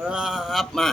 ครับมา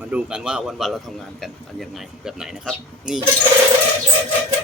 มาดูกันว่าวันๆเราทำงานกันกันยังไงแบบไหนนะครับ นี่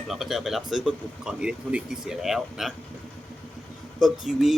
เราก็จะไปรับซื้อพวกอุปกรณ์อิเล็กทรอนิกส์ที่เสียแล้วนะพวกทีวี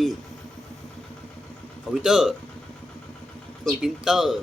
คอมพิวเตอร์เครื่องปรินเตอร์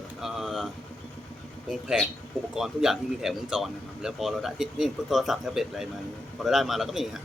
วงแผงอุปกรณ์ทุกอย่างที่มีแผงวงจรนะครับ แล้วพอเราได้ที่นี่พวกโทรศัพท์แท็บเล็ตอะไรมาพอเราได้มาเราก็นี่ฮะ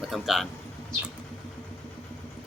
มาทำการ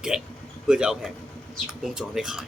แกะเพื่อจะเอาแผงวงจรไปขาย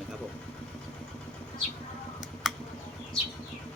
นะครับผม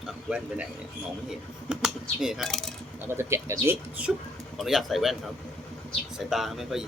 อะ แว่นไปไหนเนี่ยมองไม่เห็น นี่ฮะเราก็จะแกะแบบนี้ชุบขออนุญาตใส่แว่นครับ สายตาไม่ค่อย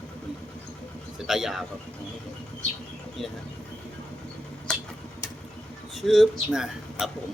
สายตายาวครับนี่นะฮะชึบนะครับผม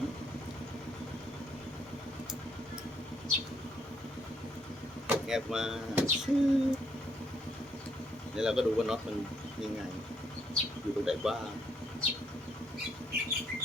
แกะมาชึบแล้วเราก็ดูว่าน็อตมันยังไง อยู่ตรงไหนบ้าง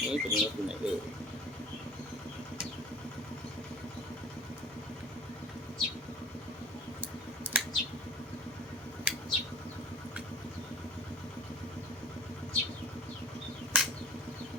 นี่ตัวนี้น็อตอยู่ไหนเอ่ย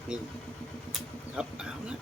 นี่ครับเอาละ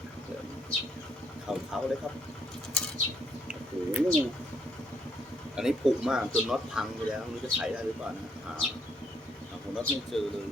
เข่าเขาเลยครับโอ้โหอันนี้ผุมากจนน็อตพังไปแล้วไม่รู้จะใช้ได้หรือเปล่านะหาหาผมน็อตไม่เจอเลย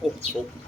โอ้โห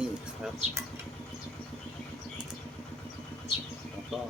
นี่ครับ แล้วก็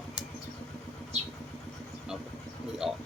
เอานี่ออก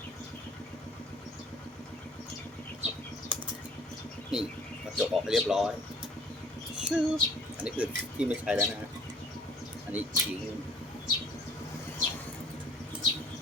นี่กระจกออกไปเรียบร้อยชึบอันนี้คือที่ไม่ใช้แล้วนะฮะอันนี้ทิ้ง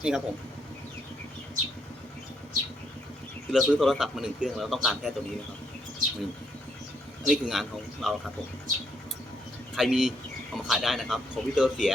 นี่ครับผมคือเราซื้อโทรศัพท์มาหนึ่งเครื่องแล้วต้องการแค่ตัวนี้นะครับนี่อันนี้คืองานของเราครับผม ใครมีเอามาขายได้นะครับคอมพิวเตอร์เสีย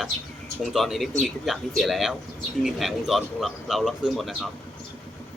วงจรอิเล็กทรอนิกส์ทุกอย่างที่เสียแล้ว ที่มีแผงวงจรของเราเรารับซื้อหมดนะครับ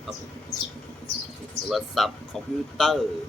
ครับโทรศัพท์คอมพิวเตอร์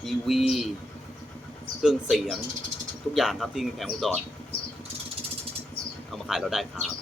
ทีวีเครื่องเสียงทุกอย่างครับที่มีแผงวงจรเอามาขายเราได้ครับ